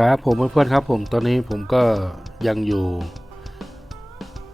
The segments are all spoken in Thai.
ครับผมเพื่อนๆครับผมตอนนี้ผมก็ยังอยู่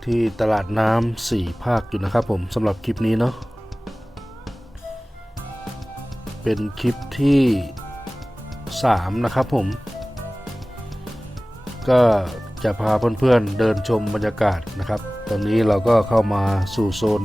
ที่ตลาดน้ำสี่ภาคอยู่นะครับผมสำหรับคลิปนี้เนาะเป็นคลิปที่ 3 นะครับผม ก็จะพาเพื่อนๆเดินชมบรรยากาศนะครับ ตอนนี้เราก็เข้ามาสู่โซน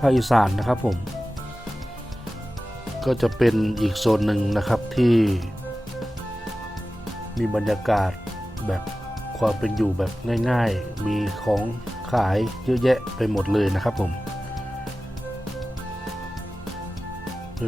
ภาคอีสานนะครับผม ก็จะเป็นอีกโซนหนึ่งนะครับที่ มีบรรยากาศแบบความเป็นอยู่แบบง่าย ๆ มีของขายเยอะแยะไปหมดเลยนะครับผม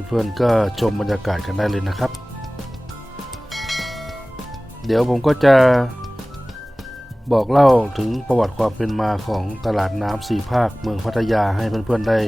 เพื่อนๆก็ชมบรรยากาศกันได้เลยนะครับ เดี๋ยวผมก็จะบอกเล่าถึงประวัติความเป็นมาของตลาดน้ำสี่ภาคเมืองพัทยาให้เพื่อนๆได้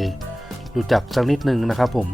รู้จักสักนิดนึงนะครับผม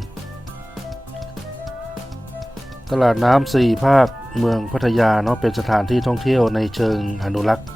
ตลาดน้ำสี่ภาค เมืองพัทยาเนาะเป็นสถานที่ท่องเที่ยวในเชิงอนุรักษ์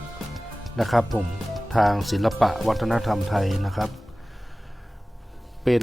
นะครับผมทางศิลปะวัฒนธรรมไทยนะครับ เป็น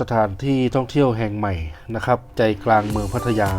สถานที่ท่องเที่ยวแห่งใหม่นะครับ ใจกลางเมืองพัทยา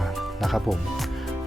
นะครับผม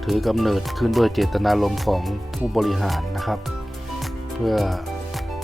ถือกำเนิดขึ้นด้วยเจตนารมณ์ของผู้บริหารนะครับ เพื่อ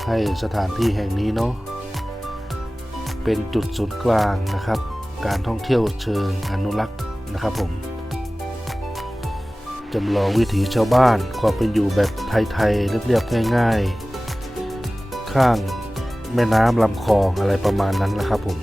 ให้สถานที่แห่งนี้เนาะเป็นจุดศูนย์กลางนะครับ การท่องเที่ยวเชิงอนุรักษ์นะครับผม จำลองวิถีชาวบ้านความเป็นอยู่แบบไทยๆเรียบๆง่าย ๆ ข้างแม่น้ำลำคลองอะไรประมาณนั้นนะครับผม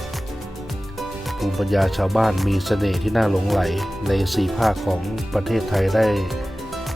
ภูมิปัญญาชาวบ้านมีเสน่ห์ที่น่าหลงไหลในสี่ภาคของประเทศไทยได้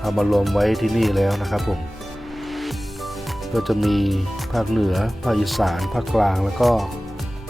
เอามารวมไว้ที่นี่แล้วนะครับผม ก็จะมีภาคเหนือ ภาคอีสาน ภาคกลางแล้วก็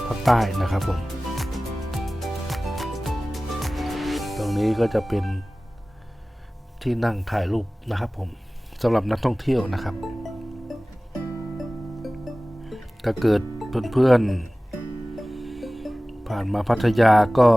ภาคใต้นะครับผม ตรงนี้ก็จะเป็น ที่นั่งถ่ายรูปนะครับ ผมสำหรับนักท่องเที่ยวนะครับ ถ้าเกิดเพื่อนๆผ่านมาพัทยาก็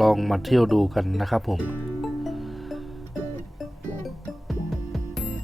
ลองมาเที่ยวดูกันนะครับผม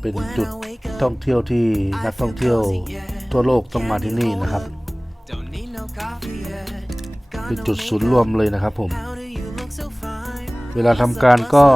เป็นจุดท่องเที่ยวที่นักท่องเที่ยวทั่วโลกต้องมาที่นี่นะครับ เป็นจุดศูนย์รวมเลยนะครับผม เวลาทำการก็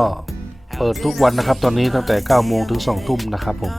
เปิดทุกวันนะครับ ตอนนี้ตั้งแต่ 9 โมงถึง 2 ทุ่มนะครับผม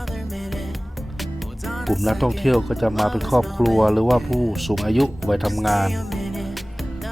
กลุ่มนักท่องเที่ยวก็จะมาเป็นครอบครัวหรือว่าผู้สูงอายุวัยทำงาน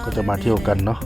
ก็จะมาเที่ยวกันเนาะ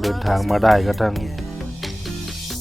เดินทางมาได้ก็ทั้ง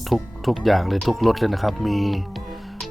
ทุกทุกอย่างเลยทุกรถเลยนะครับ มี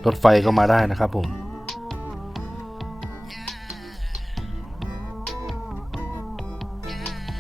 รถไฟก็มาได้นะครับผม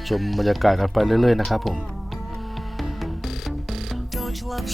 ชมบรรยากาศกันไปเรื่อย ๆ นะครับผม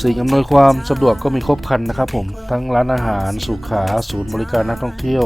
สิ่งอำนวยความสะดวกก็มีครบครันนะครับผม ทั้งร้านอาหารสุขา ศูนย์บริการนักท่องเที่ยว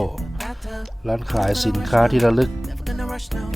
ร้านขายสินค้าที่ระลึก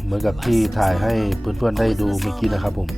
เหมือนกับที่ถ่ายให้เพื่อนๆได้ดูเมื่อกี้นะครับผม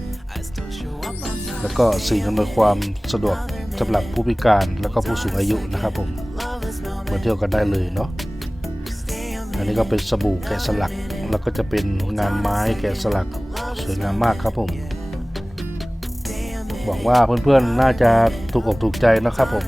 แล้วก็สิ่งอำนวยความสะดวกสำหรับผู้พิการแล้วก็ผู้สูงอายุนะครับผมมาเที่ยวกันได้เลยเนาะอันนี้ก็เป็นสบู่แกะสลัก แล้วก็จะเป็นงานไม้แกะสลักสวยงามมากครับผม หวังว่าเพื่อนๆน่าจะถูกอกถูกใจนะครับผม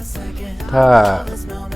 ถ้า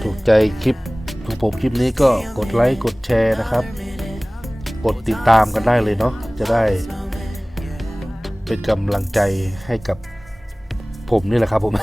ถูกใจคลิปของผมคลิปนี้ก็กดไลค์กดแชร์นะครับ กดติดตามกันได้เลยเนาะจะได้ เป็นกำลังใจให้กับผมนี่แหละครับผม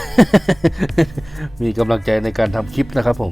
มีกำลังใจในการทำคลิปนะครับผม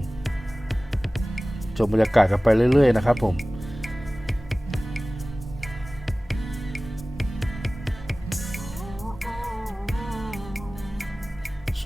ชมบรรยากาศกันไปเรื่อย ๆ นะครับผม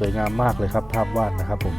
วยงามมากเลยครับ ภาพวาดนะครับผม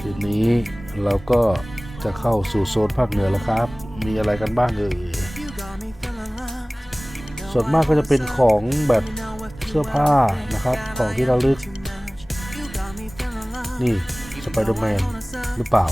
ทีนี้เราก็จะเข้าสู่โซนภาคเหนือแล้วครับ มีอะไรกันบ้างเอ่ยส่วนมากก็จะเป็นของแบบเสื้อผ้านะครับ ของที่เราลึก นี่สไปเดอร์แมนหรือเปล่า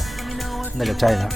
น่าจะใช่นะ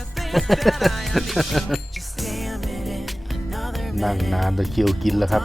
นั่งนานตะเคริวกินแล้วครับ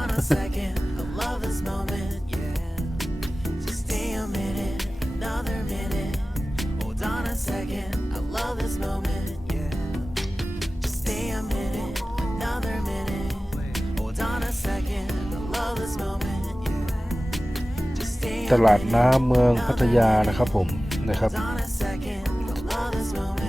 ตลาดน้ำเมืองพัทยานะครับผมนะครับ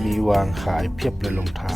มีวางขายเพียบเลยรองเท้า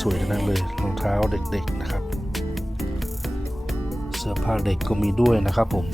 สวยๆทั้งนั้นเลยรองเท้าเด็กๆนะครับ เสื้อผ้าเด็กก็มีด้วยนะครับผม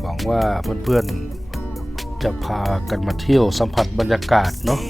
หวังว่าเพื่อนๆจะพากันมาเที่ยวสัมผัสบรรยากาศเนาะ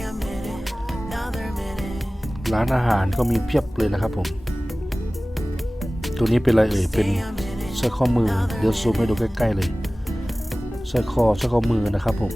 ร้านอาหารก็มีเพียบเลยนะครับผม ตัวนี้เป็นอะไรเอ่ยเป็น สร้อยข้อมือเดี๋ยวซูมให้ดูใกล้ๆเลยสร้อยคอสร้อยข้อมือนะครับผม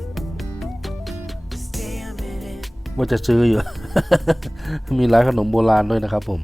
ว่าจะซื้ออยู่ มีร้านขนมโบราณด้วยนะครับผม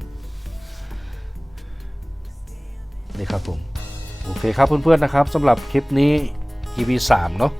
นี่ครับผม โอเคครับเพื่อนๆนะครับสำหรับคลิปนี้ EP 3เนาะ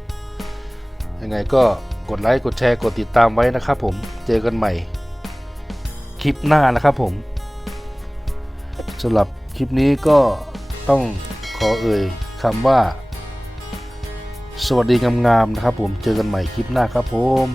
ยังไงก็กดไลค์กดแชร์กดติดตามไว้นะครับผมเจอกันใหม่ คลิปหน้านะครับผมสำหรับคลิปนี้ก็ต้อง ขอเอ่ยคำว่า สวัสดีงามๆนะครับผมเจอกันใหม่คลิปหน้าครับผม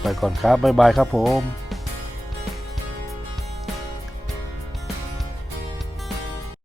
ไปก่อนครับ บ๊ายบายครับผม